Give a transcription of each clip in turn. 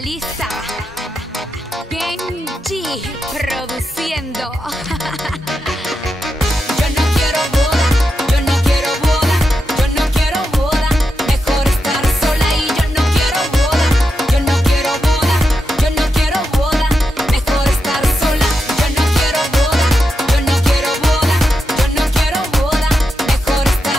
lista.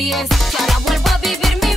pies. Que ahora vuelvo a vivir mi